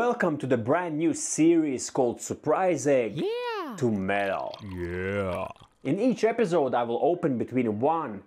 Welcome to the brand new series called Surprise Egg Yeah. to Metal. Yeah. In each episode, I will open between one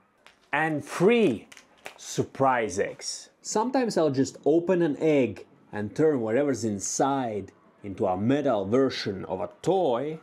and three surprise eggs. Sometimes I'll just open an egg and turn whatever's inside into a metal version of a toy.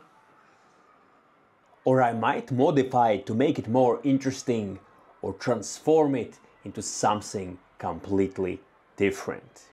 Or I might modify it to make it more interesting or transform it into something completely different.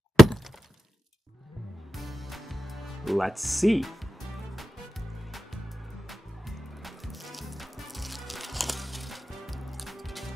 Let's see.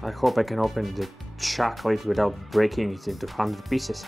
I hope I can open the chocolate without breaking it into 100 pieces.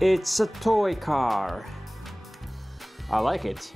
It's a toy car. I like it.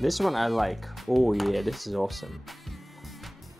This one I like. Oh yeah, this is awesome.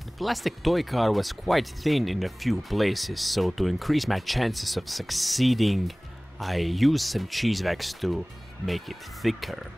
The plastic toy car was quite thin in a few places, so to increase my chances of succeeding, I use some cheese wax to make it thicker.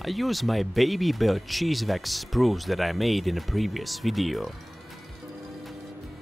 I use my Babybel cheese wax sprues that I made in a previous video.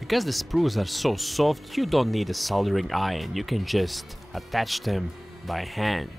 Because the sprues are so soft, you don't need a soldering iron, you can just attach them by hand.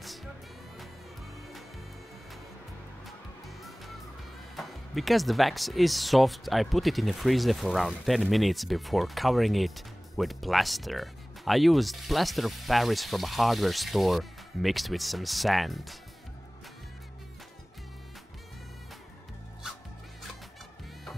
Because the wax is soft, I put it in the freezer for around 10 minutes before covering it with plaster. I used plaster of Paris from a hardware store mixed with some sand.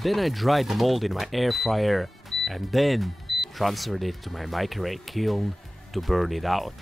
Then I dried the mold in my air fryer and then transferred it to my microwave kiln to burn it out.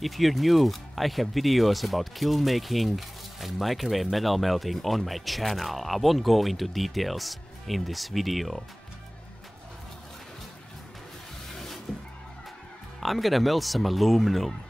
If you're new, I have videos about kiln making and microwave metal melting on my channel. I won't go into details in this video. I'm gonna melt some aluminum.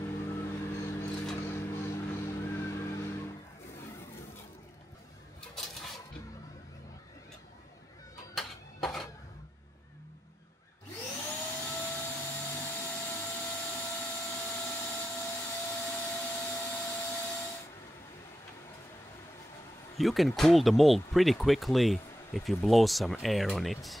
You can cool the mold pretty quickly if you blow some air on it.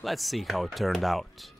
Let's see how it turned out.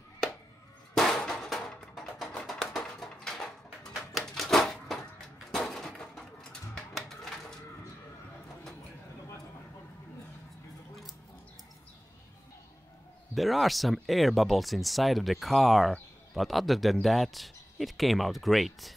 There are some air bubbles inside of the car, but other than that, it came out great.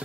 I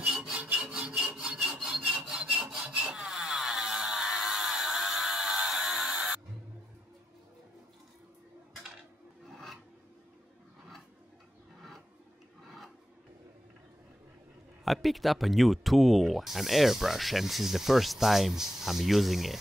picked up a new tool, an airbrush, and this is the first time I'm using it.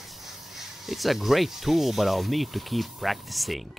It's a great tool, but I'll need to keep practicing.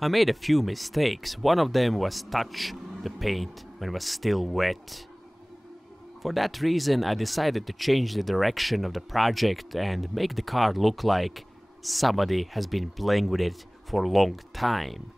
I made a few mistakes, one of them was touch the paint when it was still wet. For that reason I decided to change the direction of the project and make the car look like somebody has been playing with it for a long time.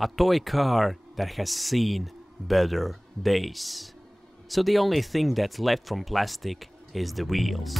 A toy car that has seen better days. So the only thing that's left from plastic is the wheels.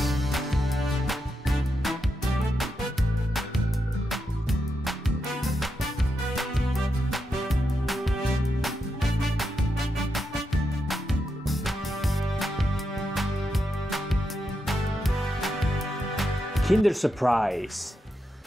Kinder Surprise,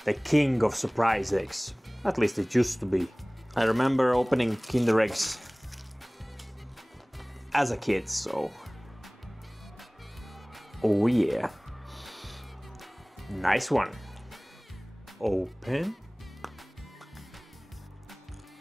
the king of surprise eggs. At least it used to be. I remember opening Kinder eggs as a kid, so. Oh yeah. Nice one. Open.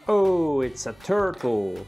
Oh, it's a turtle.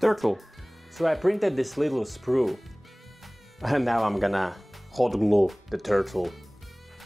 Turtle. So I printed this little sprue. And now I'm gonna hot glue the turtle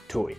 to it.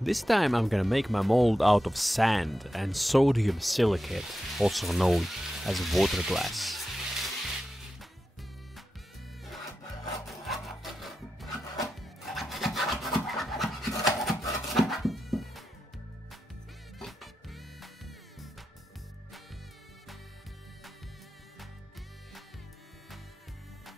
This time I'm gonna make my mold out of sand and sodium silicate, also known as water glass.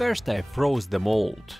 First I froze the mold.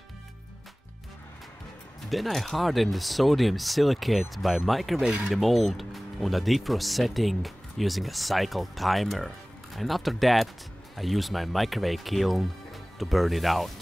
Then I hardened the sodium silicate by microwaving the mold on a defrost setting using a cycle timer. And after that, I used my microwave kiln to burn it out.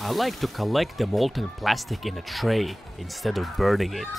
I like to collect the molten plastic in a tray instead of burning it.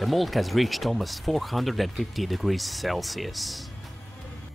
The mold has reached almost 450 degrees Celsius.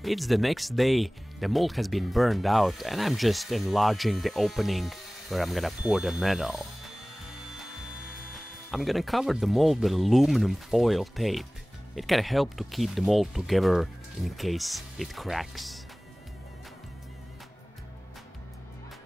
It's the next day, the mold has been burned out and I'm just enlarging the opening where I'm gonna pour the metal. I'm gonna cover the mold with aluminum foil tape. It can help to keep the mold together in case it cracks.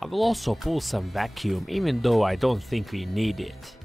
I will also pull some vacuum even though I don't think we need it.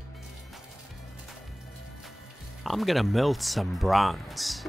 I'm gonna melt some bronze.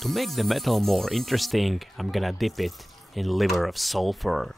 To make the metal more interesting, I'm gonna dip it in liver of sulfur.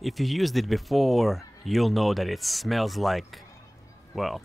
If you used it before, you'll know that it smells like, well,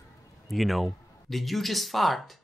you know. Did you just fart?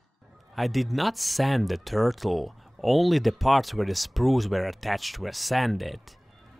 I did not sand the turtle, only the parts where the sprues were attached were sanded.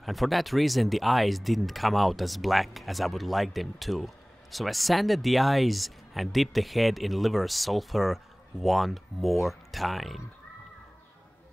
And for that reason the eyes didn't come out as black as I would like them to. So I sanded the eyes and dipped the head in liver sulfur one more time.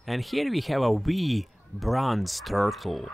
And here we have a wee bronze turtle.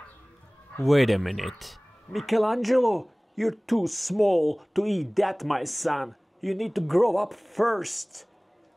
Wait a minute. Michelangelo, you're too small to eat that, my son. You need to grow up first.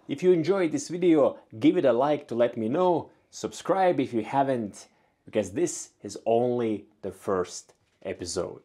If you enjoyed this video, give it a like to let me know. Subscribe if you haven't, because this is only the first episode.